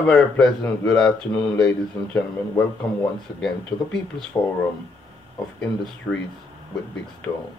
A very pleasant good afternoon, ladies and gentlemen. Welcome once again to the People's Forum of Industries with Big Stone.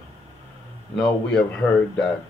Now, we have heard that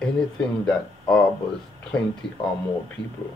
anything that harbors 20 or more people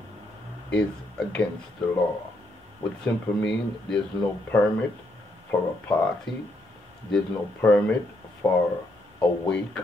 is against the law, which simply means there's no permit for a party, there's no permit for a wake,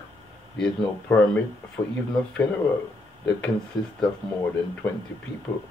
there's no permit for even a funeral that consists of more than 20 people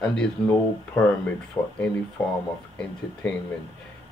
and there's no permit for any form of entertainment,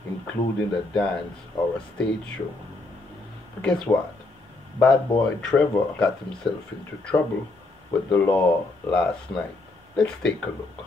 including a dance or a stage show. But guess what? Bad boy Trevor got himself into trouble with the law last night. Let's take a look.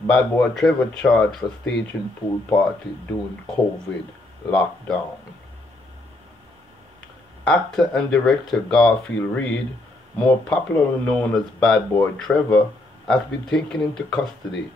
Bad boy Trevor charged for staging pool party during COVID lockdown. Actor and director Garfield Reid, more popularly known as Bad Boy Trevor, has been taken into custody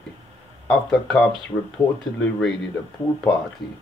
after cops reportedly raided a pool party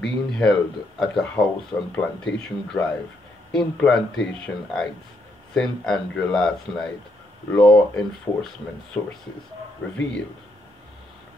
being held at a house on Plantation Drive in Plantation Heights, St. Andrew last night, law enforcement sources revealed.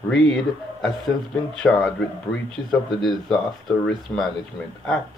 Reid has since been charged with breaches of the Disaster Risk Management Act,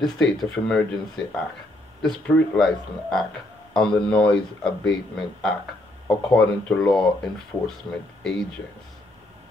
the State of Emergency Act, the Spirit License Act, and the Noise Abatement Act according to law enforcement agents.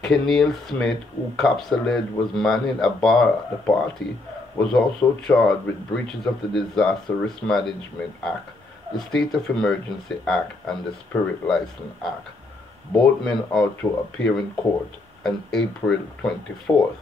Keneal Smith, who cops alleged was manning a bar at the party, was also charged with breaches of the Disaster Risk Management Act, the State of Emergency Act, and the Spirit License Act. Both men are to appear in court on April 24th.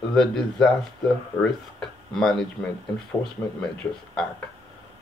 The Disaster Risk Management Enforcement Measures Act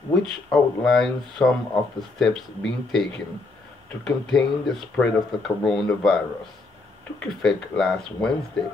which outlines some of the steps being taken to contain the spread of the coronavirus, took effect last Wednesday,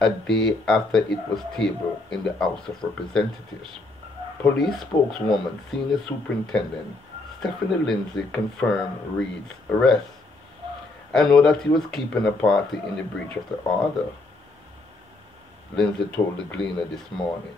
a day after it was tabled in the House of Representatives. Police spokeswoman, Senior Superintendent Stephanie Lindsay confirmed Reid's arrest. I know that he was keeping a party in the breach of the order, Lindsay told the Gleaner this morning.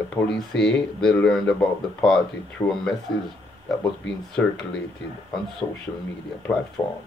The police say they learned about the party through a message that was being circulated on social media platforms.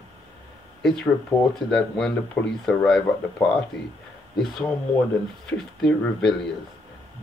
It's reported that when the police arrived at the party, they saw more than 50 revelers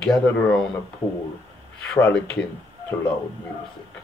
gathered around a pool, frolicking to loud music.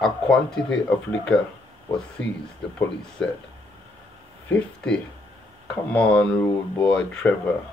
A quantity of liquor was seized, the police said. 50? Come on, rude boy Trevor.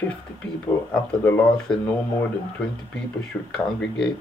50 people after the law said no more than 20 people should congregate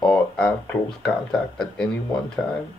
or have close contact at any one time.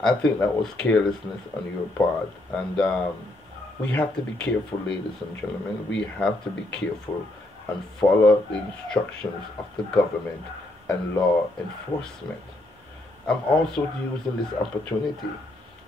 I think that was carelessness on your part. And um, we have to be careful, ladies and gentlemen. We have to be careful and follow the instructions of the government and law enforcement. I'm also using this opportunity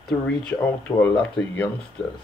to reach out to a lot of youngsters.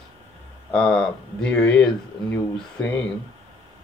Uh, there is news saying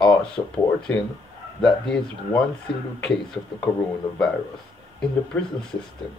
are supporting that there is one single case of the coronavirus in the prison system.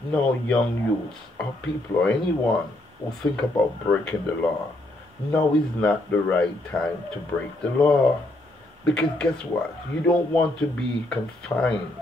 No young youths or people or anyone who think about breaking the law. Now is not the right time to break the law. Because guess what? You don't want to be confined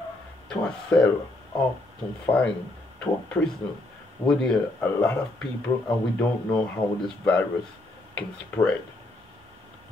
to a cell or confined to a prison with a lot of people and we don't know how this virus can spread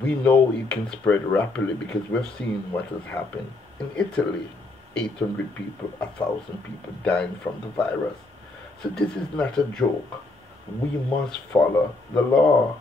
we know it can spread rapidly because we've seen what has happened in Italy. 800 people, 1,000 people dying from the virus. So this is not a joke. We must follow the law.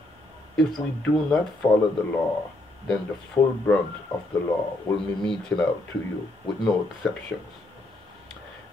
If we do not follow the law, then the full brunt of the law will be meted out to you with no exceptions.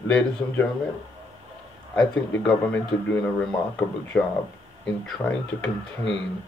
Ladies and gentlemen, I think the government is doing a remarkable job in trying to contain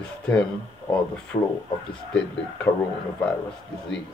the stem or the flow of this deadly coronavirus disease.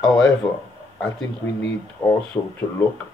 However, I think we need also to look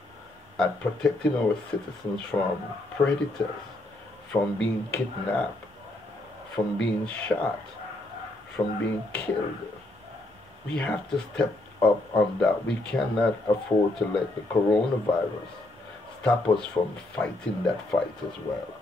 at protecting our citizens from predators, from being kidnapped, from being shot, from being killed. We have to step up on that. We cannot afford to let the coronavirus stop us from fighting that fight as well.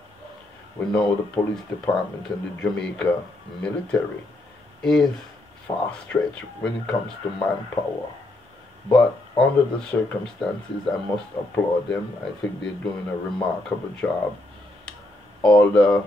We know the police department and the Jamaica military is far stretched when it comes to manpower. But under the circumstances, I must applaud them. I think they're doing a remarkable job. All the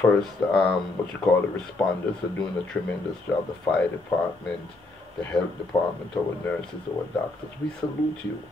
first, um, what you call the responders are doing a tremendous job. The fire department, the health department, our nurses, our doctors. We salute you.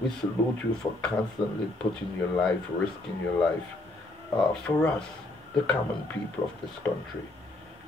We salute you for constantly putting your life, risking your life uh, for us, the common people of this country.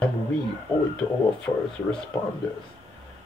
And we owe it to our first responders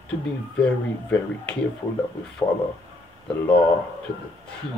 to be very, very careful that we follow the law to the T.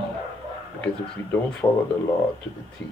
Because if we don't follow the law to the T,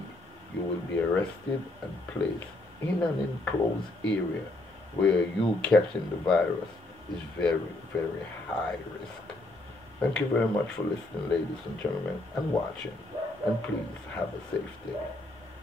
you will be arrested and placed in an enclosed area where you catching the virus is very, very high risk. Thank you very much for listening, ladies and gentlemen, and watching. And please have a safe day.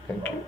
Thank you.